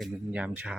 เป็นยามเช้า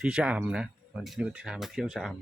ที่ชะอำนะวันนี้ชามาเที่ยวชะอำ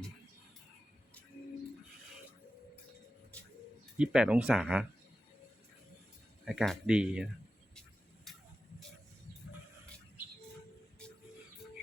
ยี่แปดองศา อากาศดีนะ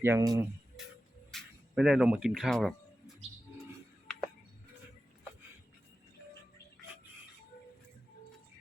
ยังไม่ได้ลงมากินข้าวหรอก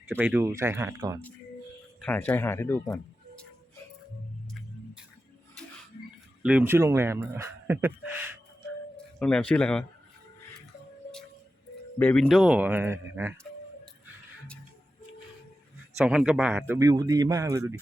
จะไปดูชายหาดก่อน ถ่ายชายหาดให้ดูก่อน ลืมชื่อโรงแรมแล้วโรงแรมชื่ออะไรวะเบวินโดนะสองพันกว่าบาท วิวดีมากเลยดูดิ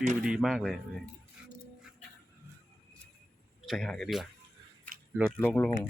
วิวดีมากเลยเลยชายหาดกันดีกว่ารถโล่ง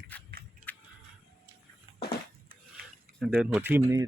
เดินหัวทิ่มนี่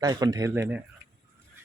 ได้คอนเทนต์เลยเนี่ย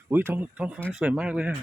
อุ้ยท้องท้องฟ้าสวยมากเลยอะ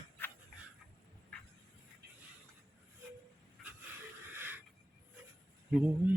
อุ้ย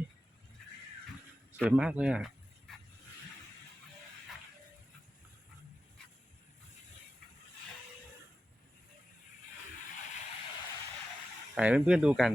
สวยมากเลยอะถ่ายให้เพื่อนๆดูกัน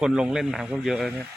คนลงเล่นน้ำก็เยอะแล้วเนี่ย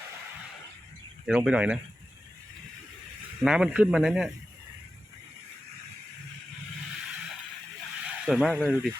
เดี๋ยวลงไปหน่อยนะ น้ำมันขึ้นมานะเนี่ย สวยมากเลยดูดิ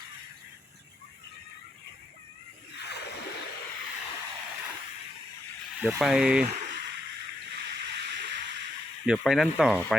เดี๋ยวไป เดี๋ยวไปนั่นต่อไป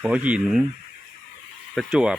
หัวหิน ประจวบ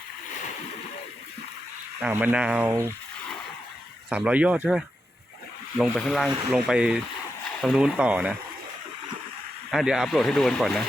อ่าวมะนาวสามร้อยยอดใช่ไหมลงไปข้างล่างลงไปทางนู้นต่อนะอะเดี๋ยวอัพโหลดให้ดูกันก่อนนะ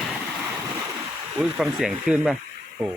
อุ้ยฟังเสียงขึ้นป่ะโอ้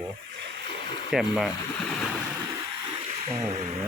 แจ่มมาโอ้โหน